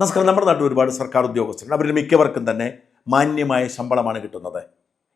നമസ്കാരം. നമ്മുടെ നാട്ടിൽ ഒരുപാട് സർക്കാർ ഉദ്യോഗസ്ഥരുണ്ട്. അവരിൽ മിക്കവർക്കും തന്നെ മാന്യമായ ശമ്പളമാണ് കിട്ടുന്നത്.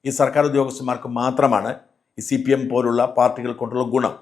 ഈ സർക്കാർ ഉദ്യോഗസ്ഥന്മാർക്ക് മാത്രമാണ് ഈ സി പി എം പോലുള്ള പാർട്ടികൾ കൊണ്ടുള്ള ഗുണം.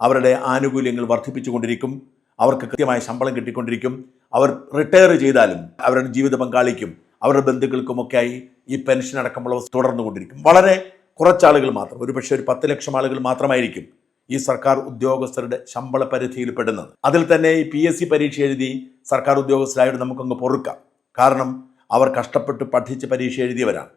അവരുടെ ആനുകൂല്യങ്ങൾ വർദ്ധിപ്പിച്ചുകൊണ്ടിരിക്കും അവർക്ക് കൃത്യമായ ശമ്പളം കിട്ടിക്കൊണ്ടിരിക്കും. അവർ റിട്ടയർ ചെയ്താലും അവരുടെ ജീവിത പങ്കാളിക്കും അവരുടെ ബന്ധുക്കൾക്കുമൊക്കെയായി ഈ പെൻഷൻ അടക്കമുള്ളവ തുടർന്നുകൊണ്ടിരിക്കും. വളരെ കുറച്ചാളുകൾ മാത്രം. ഒരുപക്ഷെ ഒരു പത്ത് ലക്ഷം ആളുകൾ മാത്രമായിരിക്കും ഈ സർക്കാർ ഉദ്യോഗസ്ഥരുടെ ശമ്പള പരിധിയിൽ പെടുന്നത് അതിൽ തന്നെ ഈ പി എസ് സി പരീക്ഷ എഴുതി സർക്കാർ ഉദ്യോഗസ്ഥരായിട്ട് നമുക്കങ്ങ് പൊറുക്കാം. കാരണം അവർ കഷ്ടപ്പെട്ട് പഠിച്ച് പരീക്ഷ എഴുതിയവരാണ്.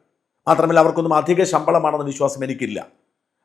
മാത്രമല്ല അവർക്കൊന്നും അധിക ശമ്പളമാണെന്ന വിശ്വാസം എനിക്കില്ല.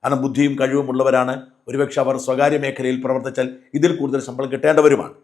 കാരണം ബുദ്ധിയും കഴിവും ഉള്ളവരാണ്. ഒരുപക്ഷെ അവർ സ്വകാര്യ മേഖലയിൽ പ്രവർത്തിച്ചാൽ ഇതിൽ കൂടുതൽ ശമ്പളം കിട്ടേണ്ടവരുമാണ്.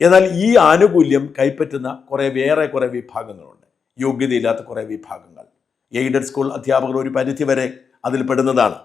എന്നാൽ ഈ ആനുകൂല്യം കൈപ്പറ്റുന്ന കുറേ വേറെ കുറേ വിഭാഗങ്ങളുണ്ട്. യോഗ്യതയില്ലാത്ത കുറേ വിഭാഗങ്ങൾ. എയ്ഡഡ് സ്കൂൾ അധ്യാപകർ ഒരു പരിധി വരെ അതിൽ പെടുന്നതാണ്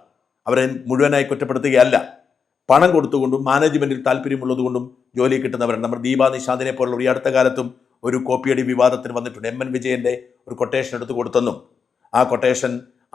അവരെ മുഴുവനായി കുറ്റപ്പെടുത്തുകയല്ല. പണം കൊടുത്തുകൊണ്ടും മാനേജ്മെന്റിൽ താല്പര്യമുള്ളതുകൊണ്ടും ജോലി കിട്ടുന്നവരാണ്. നമ്മുടെ ദീപാ നിഷാദിനെ പോലുള്ള ഈ അടുത്ത കാലത്തും ഒരു കോപ്പിയടി വിവാദത്തിന് വന്നിട്ടുണ്ട്. എം എൻ വിജയന്റെ ഒരു കൊട്ടേഷൻ എടുത്ത് കൊടുത്തെന്നും ആ കൊട്ടേഷൻ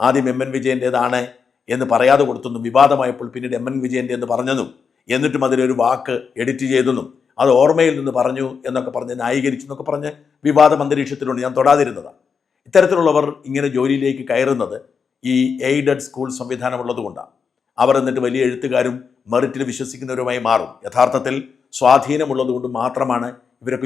ആദ്യം എം എൻ വിജയന്റെതാണ് എന്ന് പറയാതെ കൊടുത്തെന്നും വിവാദമായപ്പോൾ പിന്നീട് എം എൻ വിജയന്റെ എന്ന് പറഞ്ഞെന്നും എന്നിട്ടും അതിലൊരു വാക്ക് എഡിറ്റ് ചെയ്തെന്നും അത് ഓർമ്മയിൽ നിന്ന് പറഞ്ഞു എന്നൊക്കെ പറഞ്ഞ് ന്യായീകരിച്ചു എന്നൊക്കെ പറഞ്ഞ് വിവാദം അന്തരീക്ഷത്തിലുണ്ട്. ഞാൻ തൊടാതിരുന്നതാണ് ഇത്തരത്തിലുള്ളവർ ഇങ്ങനെ ജോലിയിലേക്ക് കയറുന്നത് ഈ എയ്ഡഡ് സ്കൂൾ സംവിധാനമുള്ളതുകൊണ്ടാണ് അവർ എന്നിട്ട് വലിയ എഴുത്തുകാരും മെറിറ്റിൽ വിശ്വസിക്കുന്നവരുമായി മാറും. യഥാർത്ഥത്തിൽ സ്വാധീനമുള്ളതുകൊണ്ട് മാത്രമാണ് ഇവരൊക്കെ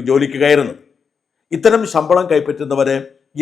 ജോലിക്ക് കയറുന്നത്. ഇത്തരം ശമ്പളം കൈപ്പറ്റുന്നവരെ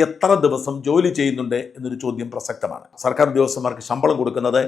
എത്ര ദിവസം ജോലി ചെയ്യുന്നുണ്ട് എന്നൊരു ചോദ്യം പ്രസക്തമാണ്. സർക്കാർ ഉദ്യോഗസ്ഥന്മാർക്ക് ശമ്പളം കൊടുക്കുന്നത്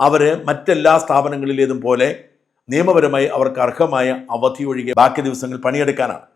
അവർ മറ്റെല്ലാ സ്ഥാപനങ്ങളിലേതും പോലെ നിയമപരമായി അവർക്ക് അർഹമായ അവധി ഒഴികെ ബാക്കി ദിവസങ്ങൾ പണിയെടുക്കാനാണ്.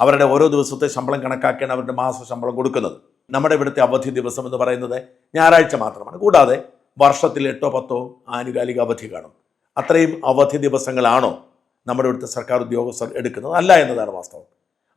അവരുടെ ഓരോ ദിവസത്തെ ശമ്പളം കണക്കാക്കിയാണ് അവരുടെ മാസ ശമ്പളം കൊടുക്കുന്നത്. നമ്മുടെ ഇവിടുത്തെ അവധി ദിവസം എന്ന് പറയുന്നത് ഞായറാഴ്ച മാത്രമാണ്. കൂടാതെ വർഷത്തിൽ എട്ടോ പത്തോ ആനുകാലിക അവധി കാണും. അത്രയും അവധി ദിവസങ്ങളാണോ നമ്മുടെ ഇവിടുത്തെ സർക്കാർ ഉദ്യോഗസ്ഥർ എടുക്കുന്നത് അല്ല എന്നതാണ് വാസ്തവം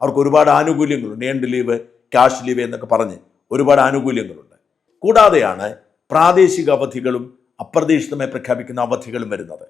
അവർക്ക് ഒരുപാട് ആനുകൂല്യങ്ങളുണ്ട് ഏണ്ട് ലീവ് ക്യാഷ് ലീവ് എന്നൊക്കെ പറഞ്ഞ് ഒരുപാട് ആനുകൂല്യങ്ങളുണ്ട് കൂടാതെയാണ് പ്രാദേശിക അവധികളും അപ്രതീക്ഷിതമായി പ്രഖ്യാപിക്കുന്ന അവധികളും വരുന്നത്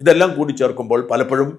ഇതെല്ലാം കൂടി ചേർക്കുമ്പോൾ പലപ്പോഴും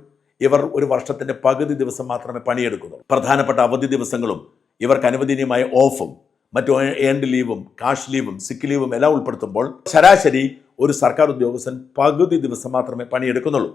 ഇവർ ഒരു വർഷത്തിന്റെ പകുതി ദിവസം മാത്രമേ പണിയെടുക്കുന്നുള്ളൂ പ്രധാനപ്പെട്ട അവധി ദിവസങ്ങളും ഇവർക്ക് അനുവദനീയമായ ഓഫും മറ്റു ഏണ്ട് ലീവും കാഷ് ലീവും സിക്ക് ലീവും എല്ലാം ഉൾപ്പെടുത്തുമ്പോൾ ശരാശരി ഒരു സർക്കാർ ഉദ്യോഗസ്ഥൻ പകുതി ദിവസം മാത്രമേ പണിയെടുക്കുന്നുള്ളൂ.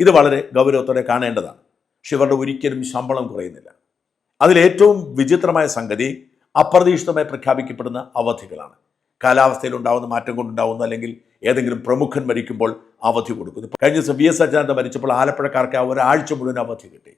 ഇത് വളരെ ഗൗരവത്തോടെ കാണേണ്ടതാണ്. പക്ഷെ ഇവരുടെ ഒരിക്കലും ശമ്പളം കുറയുന്നില്ല. അതിലേറ്റവും വിചിത്രമായ സംഗതി അപ്രതീക്ഷിതമായി പ്രഖ്യാപിക്കപ്പെടുന്ന അവധികളാണ്. കാലാവസ്ഥയിൽ ഉണ്ടാകുന്ന മാറ്റം കൊണ്ടുണ്ടാകുന്ന അല്ലെങ്കിൽ ഏതെങ്കിലും പ്രമുഖൻ മരിക്കുമ്പോൾ അവധി കൊടുക്കുന്നു. കഴിഞ്ഞ ദിവസം വി എസ് അച്യുതാനന്ദ മരിച്ചപ്പോൾ ആലപ്പുഴക്കാർക്ക് ആ ഒരാഴ്ച മുഴുവൻ അവധി കിട്ടി.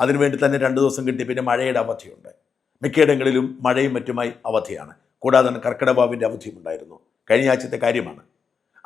അതിനുവേണ്ടി തന്നെ രണ്ട് ദിവസം കിട്ടി. പിന്നെ മഴയുടെ അവധിയുണ്ട്. മിക്കയിടങ്ങളിലും മഴയും മറ്റുമായി അവധിയാണ്. കൂടാതെ തന്നെ കർക്കിടകവാവിന്റെ അവധിയും ഉണ്ടായിരുന്നു കഴിഞ്ഞ ആഴ്ചത്തെ കാര്യമാണ്.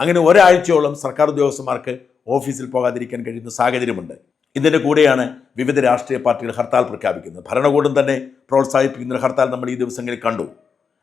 അങ്ങനെ ഒരാഴ്ചയോളം സർക്കാർ ഉദ്യോഗസ്ഥന്മാർക്ക് ഓഫീസിൽ പോകാതിരിക്കാൻ കഴിയുന്ന സാഹചര്യമുണ്ട്. ഇതിന്റെ കൂടെയാണ് വിവിധ രാഷ്ട്രീയ പാർട്ടികൾ ഹർത്താൽ പ്രഖ്യാപിക്കുന്നത്. ഭരണകൂടം തന്നെ പ്രോത്സാഹിപ്പിക്കുന്ന ഹർത്താൽ നമ്മൾ ഈ ദിവസങ്ങളിൽ കണ്ടു.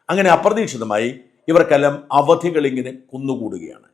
അങ്ങനെ അപ്രതീക്ഷിതമായി ഇവർക്കെല്ലാം അവധികൾ ഇങ്ങനെ കുന്നുകൂടുകയാണ്.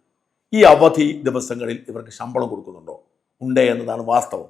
ഈ അവധി ദിവസങ്ങളിൽ ഇവർക്ക് ശമ്പളം കൊടുക്കുന്നുണ്ടോ? ഉണ്ട് എന്നതാണ് വാസ്തവം.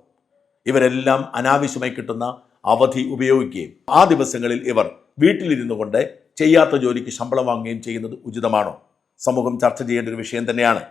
ഇവരെല്ലാം അനാവശ്യമായി കിട്ടുന്ന അവധി ഉപയോഗിക്കുകയും ആ ദിവസങ്ങളിൽ ഇവർ വീട്ടിലിരുന്നു കൊണ്ട് ചെയ്യാത്ത ജോലിക്ക് ശമ്പളം വാങ്ങുകയും ചെയ്യുന്നത് ഉചിതമാണോ? സമൂഹം ചർച്ച ചെയ്യേണ്ട ഒരു വിഷയം തന്നെയാണ്.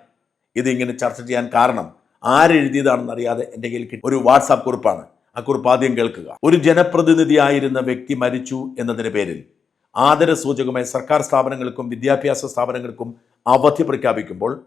ഇതിങ്ങനെ ചർച്ച ചെയ്യാൻ കാരണം ആരെഴുതിയതാണെന്ന് അറിയാതെ എന്റെ കയ്യിൽ ഒരു വാട്സാപ്പ് കുറിപ്പാണ്. ആ കുറിപ്പ് ആദ്യം കേൾക്കുക. ഒരു ജനപ്രതിനിധിയായിരുന്ന വ്യക്തി മരിച്ചു എന്നതിന് പേരിൽ ആദരസൂചകമായി സർക്കാർ സ്ഥാപനങ്ങൾക്കും വിദ്യാഭ്യാസ സ്ഥാപനങ്ങൾക്കും അവധി പ്രഖ്യാപിക്കുമ്പോൾ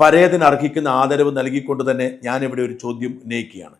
പരേതിന് അർഹിക്കുന്ന ആദരവ് നൽകിക്കൊണ്ട് തന്നെ ഞാനിവിടെ ഒരു ചോദ്യം ഉന്നയിക്കുകയാണ്.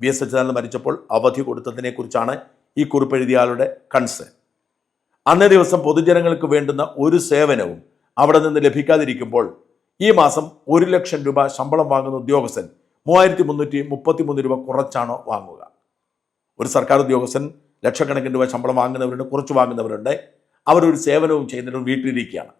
വി എസ് അച്യുതാനന്ദൻ മരിച്ചപ്പോൾ അവധി കൊടുത്തതിനെക്കുറിച്ചാണ് ഈ കുറിപ്പ് എഴുതിയ ആളുടെ കൺസേൺ. അന്നേ ദിവസം പൊതുജനങ്ങൾക്ക് വേണ്ടുന്ന ഒരു സേവനവും അവിടെ നിന്ന് ലഭിക്കാതിരിക്കുമ്പോൾ ഈ മാസം ഒരു ലക്ഷം രൂപ ശമ്പളം വാങ്ങുന്ന ഉദ്യോഗസ്ഥൻ മൂവായിരത്തി മുന്നൂറ്റി മുപ്പത്തി മൂന്ന് രൂപ കുറച്ചാണോ വാങ്ങുക. ഒരു സർക്കാർ ഉദ്യോഗസ്ഥൻ ലക്ഷക്കണക്കിന് രൂപ ശമ്പളം വാങ്ങുന്നവരുണ്ട് കുറച്ച് വാങ്ങുന്നവരുണ്ട്. അവരൊരു സേവനവും ചെയ്യുന്നവരും വീട്ടിലിരിക്കുകയാണ്.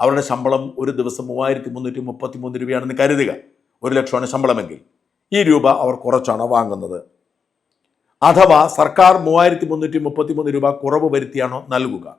അവരുടെ ശമ്പളം ഒരു ദിവസം മൂവായിരത്തി മുന്നൂറ്റി മുപ്പത്തി മൂന്ന് രൂപയാണെന്ന് കരുതുക. ഒരു ലക്ഷമാണ് ശമ്പളമെങ്കിൽ ഈ രൂപ അവർ കുറച്ചാണ് വാങ്ങുന്നത്. അഥവാ സർക്കാർ മൂവായിരത്തി മുന്നൂറ്റി മുപ്പത്തി മൂന്ന് രൂപ കുറവ് വരുത്തിയാണോ നൽകുക.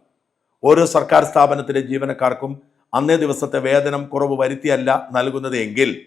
ഓരോ സർക്കാർ സ്ഥാപനത്തിലെ ജീവനക്കാർക്കും അന്നേ ദിവസത്തെ വേതനം കുറവ് വരുത്തിയല്ല നൽകുന്നത് എങ്കിൽ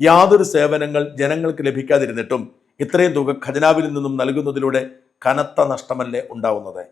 യാതൊരു സേവനങ്ങൾ ജനങ്ങൾക്ക് ലഭിക്കാതിരുന്നിട്ടും ഇത്രയും തുക ഖജനാവിൽ നിന്നും നൽകുന്നതിലൂടെ കനത്ത നഷ്ടമല്ലേ ഉണ്ടാവുന്നത്?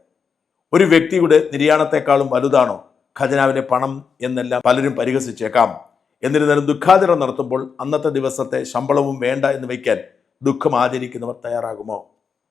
ഒരു വ്യക്തിയുടെ നിര്യാണത്തെക്കാളും വലുതാണോ ഖജനാവിലെ പണം എന്നെല്ലാം പലരും പരിഹസിച്ചേക്കാം. എന്നിരുന്നാലും ദുഃഖാചരണം നടത്തുമ്പോൾ അന്നത്തെ ദിവസത്തെ ശമ്പളവും വേണ്ട എന്ന് വയ്ക്കാൻ ദുഃഖം ആചരിക്കുന്നവർ തയ്യാറാകുമോ?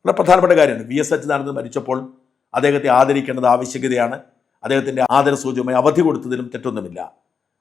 വളരെ പ്രധാനപ്പെട്ട കാര്യമാണ്. വി എസ് അച്യുതാനന്ദൻ മരിച്ചപ്പോൾ അദ്ദേഹത്തെ ആദരിക്കേണ്ടത് ആവശ്യകതയാണ്. അദ്ദേഹത്തിന്റെ ആദരസൂചകമായി അവധി കൊടുത്തതിലും തെറ്റൊന്നുമില്ല.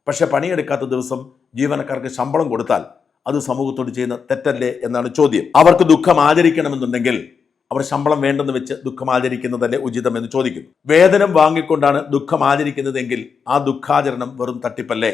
പക്ഷേ പണിയെടുക്കാത്ത ദിവസം ജീവനക്കാർക്ക് ശമ്പളം കൊടുത്താൽ അത് സമൂഹത്തോട് ചെയ്യുന്ന തെറ്റല്ലേ എന്നാണ് ചോദ്യം. അവർക്ക് ദുഃഖം ആചരിക്കണമെന്നുണ്ടെങ്കിൽ അവർ ശമ്പളം വേണ്ടെന്ന് വെച്ച് ദുഃഖം ആചരിക്കുന്നതല്ലേ ഉചിതമെന്ന് ചോദിക്കുന്നു. വേതനം വാങ്ങിക്കൊണ്ടാണ് ദുഃഖം ആചരിക്കുന്നതെങ്കിൽ ആ ദുഃഖാചരണം വെറും തട്ടിപ്പല്ലേ?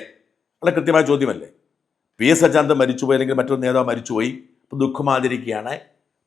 വളരെ കൃത്യമായ ചോദ്യമല്ലേ? പി എസ് അജാന്ത് മരിച്ചുപോയി അല്ലെങ്കിൽ മറ്റൊരു നേതാവ് മരിച്ചുപോയി ഇപ്പോൾ ദുഃഖം ആചരിക്കുകയാണ്.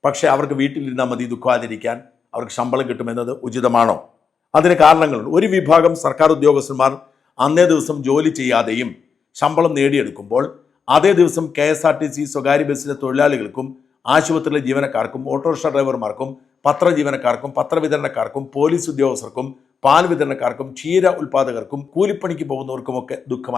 പക്ഷേ അവർക്ക് വീട്ടിലിരുന്നാൽ മതി ദുഃഖം ആചരിക്കാൻ. അവർക്ക് ശമ്പളം കിട്ടുമെന്നത് ഉചിതമാണോ? അതിന് കാരണങ്ങളുണ്ട്. ഒരു വിഭാഗം സർക്കാർ ഉദ്യോഗസ്ഥന്മാർ അന്നേ ദിവസം ജോലി ചെയ്യാതെയും ശമ്പളം നേടിയെടുക്കുമ്പോൾ അതേ ദിവസം K S R T C സ്വകാര്യ ബസ്സിലെ തൊഴിലാളികൾക്കും ആശുപത്രിയിലെ ജീവനക്കാർക്കും ഓട്ടോറിക്ഷ ഡ്രൈവർമാർക്കും പത്ര ജീവനക്കാർക്കും പത്രവിതരണക്കാർക്കും പോലീസ് ഉദ്യോഗസ്ഥർക്കും പാൽ വിതരണക്കാർക്കും ക്ഷീര ഉൽപാദകർക്കും കൂലിപ്പണിക്ക് പോകുന്നവർക്കുമൊക്കെ ദുഃഖം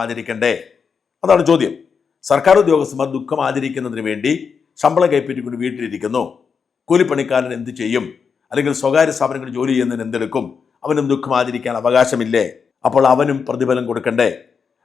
ആചരിക്കണ്ടേ? അതാണ് ചോദ്യം. സർക്കാർ ഉദ്യോഗസ്ഥന്മാർ ദുഃഖം ആചരിക്കുന്നതിന് വേണ്ടി ശമ്പളം കൈപ്പറ്റിക്കൊണ്ട് വീട്ടിലിരിക്കുന്നു. കൂലിപ്പണിക്കാരൻ എന്ത് ചെയ്യും? അല്ലെങ്കിൽ സ്വകാര്യ സ്ഥാപനങ്ങളിൽ ജോലി ചെയ്യുന്നതിന് എന്തെടുക്കും? അവനും ദുഃഖം ആചരിക്കാൻ അവകാശമില്ലേ? അപ്പോൾ അവനും പ്രതിഫലം കൊടുക്കണ്ടേ?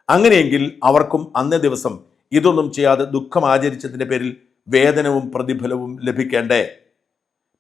അങ്ങനെയെങ്കിൽ അവർക്കും അന്നേ ദിവസം ഇതൊന്നും ചെയ്യാതെ ദുഃഖം ആചരിച്ചതിന്റെ പേരിൽ വേതനവും പ്രതിഫലവും ലഭിക്കേണ്ടേ?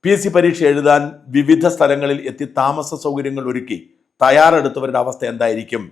പി എസ് സി പരീക്ഷ എഴുതാൻ വിവിധ സ്ഥലങ്ങളിൽ എത്തി താമസ സൗകര്യങ്ങൾ ഒരുക്കി തയ്യാറെടുത്തവരുടെ അവസ്ഥ എന്തായിരിക്കും?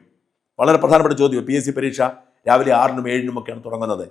വളരെ പ്രധാനപ്പെട്ട ചോദ്യം. പി എസ് സി പരീക്ഷ രാവിലെ ആറിനും ഏഴിനും ഒക്കെയാണ് തുടങ്ങുന്നത്.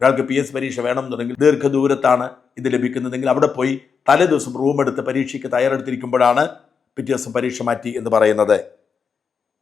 ഒരാൾക്ക് പി എസ് പരീക്ഷ വേണം എന്നുണ്ടെങ്കിൽ ദീർഘദൂരത്താണ് ഇത് ലഭിക്കുന്നതെങ്കിൽ അവിടെ പോയി തലേ ദിവസം റൂം എടുത്ത് പരീക്ഷയ്ക്ക് തയ്യാറെടുത്തിരിക്കുമ്പോഴാണ് പിറ്റേ ദിവസം പരീക്ഷ മാറ്റി എന്ന് പറയുന്നത്.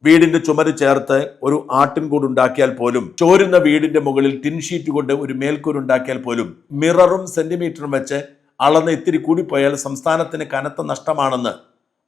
വീടിന്റെ ചുമര് ചേർത്ത് ഒരു ആട്ടിൻകൂട് ഉണ്ടാക്കിയാൽ പോലും ചോരുന്ന വീടിന്റെ മുകളിൽ ടിൻ ഷീറ്റ് കൊണ്ട് ഒരു മേൽക്കൂരുണ്ടാക്കിയാൽ പോലും മിററും സെന്റിമീറ്ററും വെച്ച് അളന്ന് ഇത്തിരി കൂടിപ്പോയാൽ സംസ്ഥാനത്തിന് കനത്ത നഷ്ടമാണെന്ന്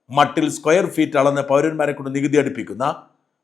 മട്ടിൽ സ്ക്വയർ ഫീറ്റ് അളന്ന് പൗരന്മാരെ കൊണ്ട് നികുതി അടുപ്പിക്കുന്ന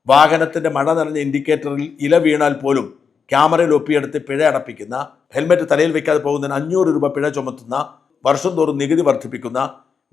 വാഹനത്തിന്റെ മഴ നിറഞ്ഞ ഇൻഡിക്കേറ്ററിൽ ഇല വീണാൽ പോലും ക്യാമറയിൽ ഒപ്പിയെടുത്ത് പിഴ അടപ്പിക്കുന്ന ഹെൽമെറ്റ് തലയിൽ വെക്കാതെ പോകുന്നതിന് അഞ്ഞൂറ് രൂപ പിഴ ചുമത്തുന്ന വർഷം തോറും നികുതി വർദ്ധിപ്പിക്കുന്ന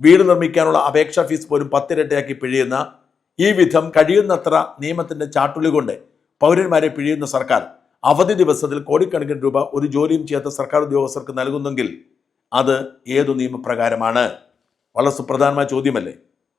വീട് നിർമ്മിക്കാനുള്ള അപേക്ഷാ ഫീസ് പോലും പത്തിരട്ടയാക്കി പിഴിയുന്ന ഈ വിധം കഴിയുന്നത്ര നിയമത്തിന്റെ ചാട്ടുളി കൊണ്ട് പൗരന്മാരെ പിഴിയുന്ന സർക്കാർ അവധി ദിവസത്തിൽ കോടിക്കണക്കിന് രൂപ ഒരു ജോലിയും ചെയ്യാത്ത സർക്കാർ ഉദ്യോഗസ്ഥർക്ക് നൽകുന്നെങ്കിൽ അത് ഏതു നിയമപ്രകാരമാണ്? വളരെ സുപ്രധാനമായ ചോദ്യമല്ലേ?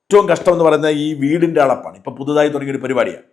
ഏറ്റവും കഷ്ടം എന്ന് പറയുന്നത് ഈ വീടിന്റെ അളപ്പാണ്. ഇപ്പൊ പുതുതായി തുടങ്ങിയ ഒരു പരിപാടിയാണ്.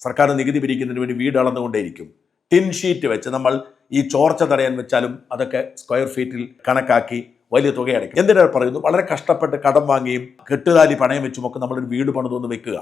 സർക്കാർ നികുതി പിരിക്കുന്നതിന് വേണ്ടി വീട് അളന്നുകൊണ്ടേയിരിക്കും. ടിൻ ഷീറ്റ് വെച്ച് നമ്മൾ ഈ ചോർച്ച തടയാൻ വെച്ചാലും അതൊക്കെ സ്ക്വയർ ഫീറ്റിൽ കണക്കാക്കി വലിയ തുക അടയ്ക്കും എന്തിനാണ് പറയുന്നു വളരെ കഷ്ടപ്പെട്ട് കടം വാങ്ങിയും കെട്ടുതാലി പണയം വെച്ചുമൊക്കെ നമ്മളൊരു വീട് പണിതൊന്ന് വെക്കുക.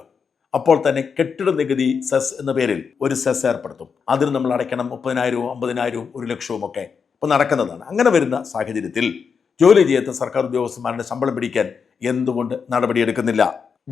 അപ്പോൾ തന്നെ കെട്ടിട നികുതി സെസ് എന്ന പേരിൽ ഒരു സെസ് ഏർപ്പെടുത്തും. അതിന് നമ്മൾ അടയ്ക്കണം മുപ്പതിനായിരവും അമ്പതിനായിരവും ഒരു ലക്ഷവും ഒക്കെ ഇപ്പോൾ നടക്കുന്നതാണ്. അങ്ങനെ വരുന്ന സാഹചര്യത്തിൽ ജോലി ചെയ്യാത്ത സർക്കാർ ഉദ്യോഗസ്ഥന്മാരുടെ ശമ്പളം പിടിക്കാൻ എന്തുകൊണ്ട് നടപടിയെടുക്കുന്നില്ല?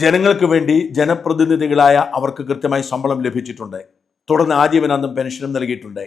ജനങ്ങൾക്ക് വേണ്ടി ജനപ്രതിനിധികളായ അവർക്ക് കൃത്യമായി ശമ്പളം ലഭിച്ചിട്ടുണ്ട്. തുടർന്ന് ആജീവനാന്തം പെൻഷനും നൽകിയിട്ടുണ്ട്.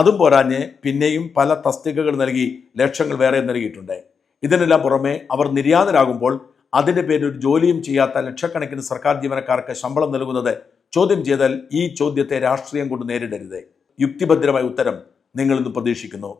അതും പോരാഞ്ഞ് പിന്നെയും പല തസ്തികകൾ നൽകി ലക്ഷങ്ങൾ വേറെ നൽകിയിട്ടുണ്ട്. ഇതിനെല്ലാം പുറമെ അവർ നിര്യാതരാകുമ്പോൾ അതിന്റെ പേരിൽ ഒരു ജോലിയും ചെയ്യാത്ത ലക്ഷക്കണക്കിന് സർക്കാർ ജീവനക്കാർക്ക് ശമ്പളം നൽകുന്നത് ചോദ്യം ചെയ്താൽ ഈ ചോദ്യത്തെ രാഷ്ട്രീയം കൊണ്ട് നേരിടരുത്. യുക്തിഭദ്രമായ ഉത്തരം നിങ്ങൾ ഇന്ന് പ്രതീക്ഷിക്കുന്നു.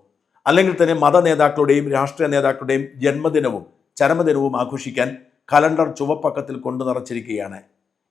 അല്ലെങ്കിൽ തന്നെ മത നേതാക്കളുടെയും രാഷ്ട്രീയ നേതാക്കളുടെയും ജന്മദിനവും ചരമദിനവും ആഘോഷിക്കാൻ കലണ്ടർ ചുവപ്പക്കത്തിൽ കൊണ്ടു നിറച്ചിരിക്കുകയാണ്.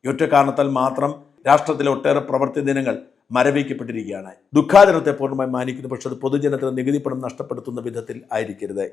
ഒറ്റ കാരണത്താൽ മാത്രം രാഷ്ട്രത്തിലെ ഒട്ടേറെ പ്രവൃത്തി ദിനങ്ങൾ മരവിക്കപ്പെട്ടിരിക്കുകയാണ്. ദുഃഖാചരണത്തെ പൂർണമായി മാനിക്കുന്നു പക്ഷെ അത് പൊതുജനത്തിന് നികുതി പണം നഷ്ടപ്പെടുത്തുന്ന വിധത്തിൽ ആയിരിക്കരുത്.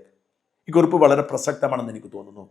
ഈ കുറിപ്പ് വളരെ പ്രസക്തമാണെന്ന് എനിക്ക് തോന്നുന്നു.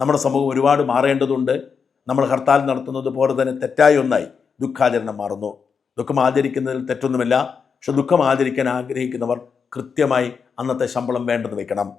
നമ്മുടെ സമൂഹം ഒരുപാട് മാറേണ്ടതുണ്ട്. നമ്മൾ ഹർത്താൽ നടത്തുന്നത് പോലെ തന്നെ തെറ്റായ ഒന്നായി ദുഃഖാചരണം മാറുന്നു. ദുഃഖം ആചരിക്കുന്നതിൽ തെറ്റൊന്നുമില്ല. പക്ഷെ ദുഃഖം ആചരിക്കാൻ ആഗ്രഹിക്കുന്നവർ കൃത്യമായി അന്നത്തെ ശമ്പളം വേണ്ടെന്ന് വെക്കണം.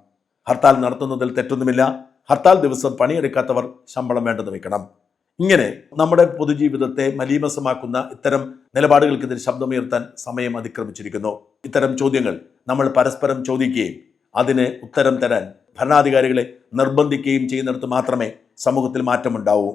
ഹർത്താൽ നടത്തുന്നതിൽ തെറ്റൊന്നുമില്ല. ഹർത്താൽ ദിവസം പണിയെടുക്കാത്തവർ ശമ്പളം വേണ്ടെന്ന് വെക്കണം. ഇങ്ങനെ നമ്മുടെ പൊതുജീവിതത്തെ മലീമസമാക്കുന്ന ഇത്തരം നിലപാടുകൾക്കെതിരെ ശബ്ദമുയർത്താൻ സമയം അതിക്രമിച്ചിരിക്കുന്നു. ഇത്തരം ചോദ്യങ്ങൾ നമ്മൾ പരസ്പരം ചോദിക്കുകയും അതിന് ഉത്തരം തരാൻ ഭരണാധികാരികളെ നിർബന്ധിക്കുകയും ചെയ്യുന്നിടത്ത് മാത്രമേ സമൂഹത്തിൽ മാറ്റമുണ്ടാവൂ.